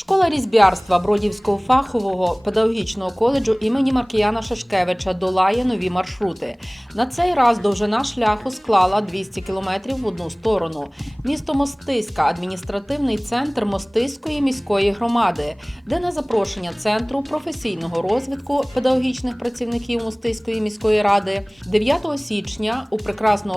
Школа різьбярства Бродівського фахового педагогічного коледжу імені Маркіяна Шашкевича долає нові маршрути. На цей раз довжина шляху склала 200 кілометрів в одну сторону. Місто Мостиська адміністративний центр Мостиської міської громади, де на запрошення центру професійного розвитку педагогічних працівників Мостиської міської ради 9 січня у прекрасно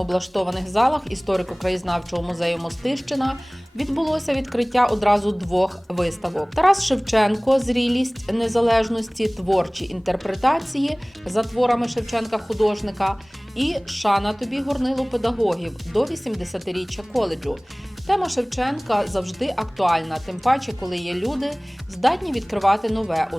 облаштованих залах історико-краєзнавчого музею Мостищина відбулося відкриття одразу двох виставок: Тарас Шевченко, зрілість незалежності, творчі інтерпретації за творами Шевченка художника і Шана тобі горнило педагогів до 80-річчя коледжу. Тема Шевченка завжди актуальна, тим паче, коли є люди, здатні відкривати нове у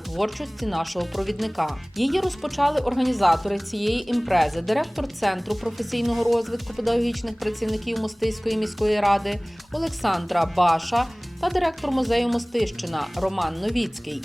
творчості нашого провідника. Її розпочали організатори цієї імпрези, директор центру професійного розвитку педагогічних працівників Мостиської міської ради Олександра Баша та директор музею Мостищина Роман Новіцький.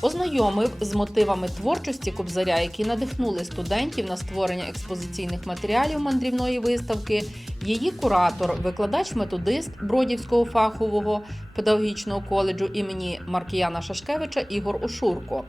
Ознайомив з мотивами творчості Кобзаря, які надихнули студентів на створення експозиційних матеріалів мандрівної виставки. Її куратор, викладач-методист Бродівського фахового педагогічного коледжу імені Маркіяна Шашкевича Ігор Ошурко.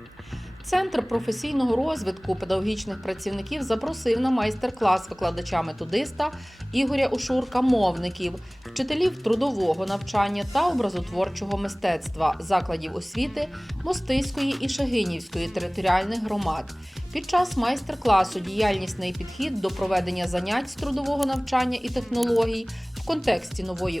Центр професійного розвитку педагогічних працівників запросив на майстер-клас викладача-методиста Ігоря Ошурка мовників, вчителів трудового навчання та образотворчого мистецтва закладів освіти Мостиської і Шагинівської територіальних громад. Під час майстер-класу діяльнісний підхід до проведення занять з трудового навчання і технологій в контексті нової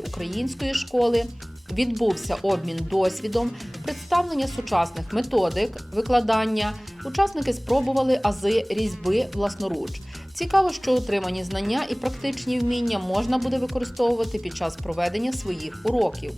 української школи відбувся обмін досвідом, представлення сучасних методик викладання. Учасники спробували ази різьби власноруч. Цікаво, що отримані знання і практичні вміння можна буде використовувати під час проведення своїх уроків.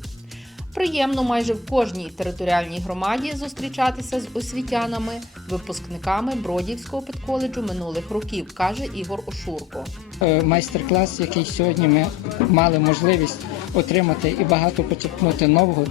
Приємно майже в кожній територіальній громаді зустрічатися з освітянами, випускниками Бродівського педколеджу минулих років, каже Ігор Ошурко. Е, майстер-клас, який сьогодні ми мали можливість отримати і багато почерпнути нового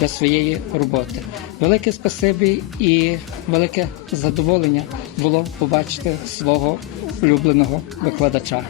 для своєї роботи. Велике спасибі і велике задоволення було побачити свого улюбленого викладача.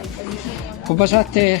Побажати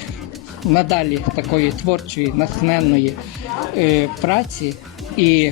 надалі такої творчої, натхненної е, праці і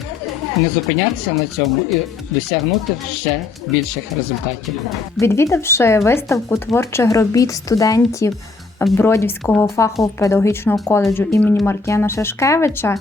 не зупинятися на цьому і досягнути ще більших результатів. Відвідавши виставку творчих робіт студентів Бродівського фахового педагогічного коледжу імені Маркіяна Шашкевича,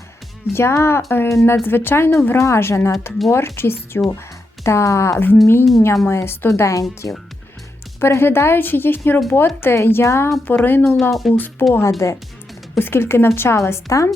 я е, надзвичайно вражена творчістю та вміннями студентів. Переглядаючи їхні роботи, я поринула у спогади, оскільки навчалась там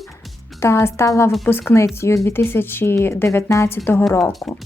та стала випускницею 2019 року.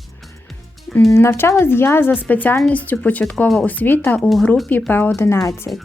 Навчалась я за спеціальністю початкова освіта у групі П11.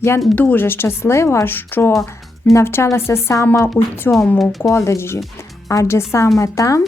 Я дуже щаслива, що навчалася саме у цьому коледжі, адже саме там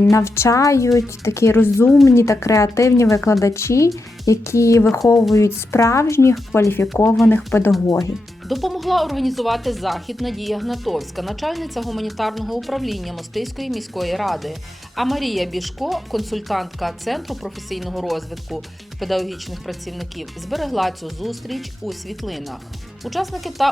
навчають такі розумні та креативні викладачі, які виховують справжніх кваліфікованих педагогів. Допомогла організувати захід Надія Гнатовська, начальниця гуманітарного управління Мостиської міської ради. А Марія Бішко, консультантка Центру професійного розвитку педагогічних працівників, зберегла цю зустріч у світлинах. Учасники та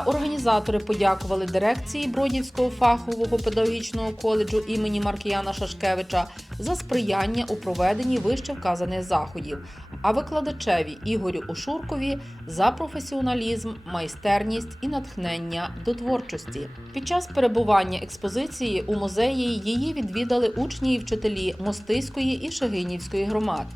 організатори подякували дирекції Бродівського фахового педагогічного коледжу імені Маркіяна Шашкевича за сприяння у проведенні вище вказаних заходів, а викладачеві Ігорю Ошуркові за професіоналізм, майстерність і натхнення до творчості. Під час перебування експозиції у музеї її відвідали учні і вчителі Мостиської і Шагинівської громад.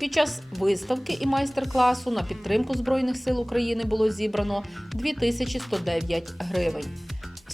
Під час виставки і майстер-класу на підтримку Збройних сил України було зібрано 2109 гривень.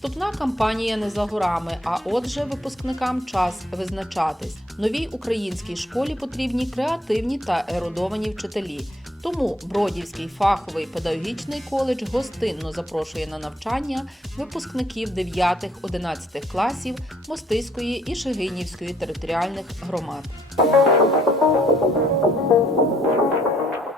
Вступна кампанія не за горами, а отже, випускникам час визначатись. Новій українській школі потрібні креативні та ерудовані вчителі. Тому Бродівський фаховий педагогічний коледж гостинно запрошує на навчання випускників 9-11 класів Мостиської і Шегинівської територіальних громад.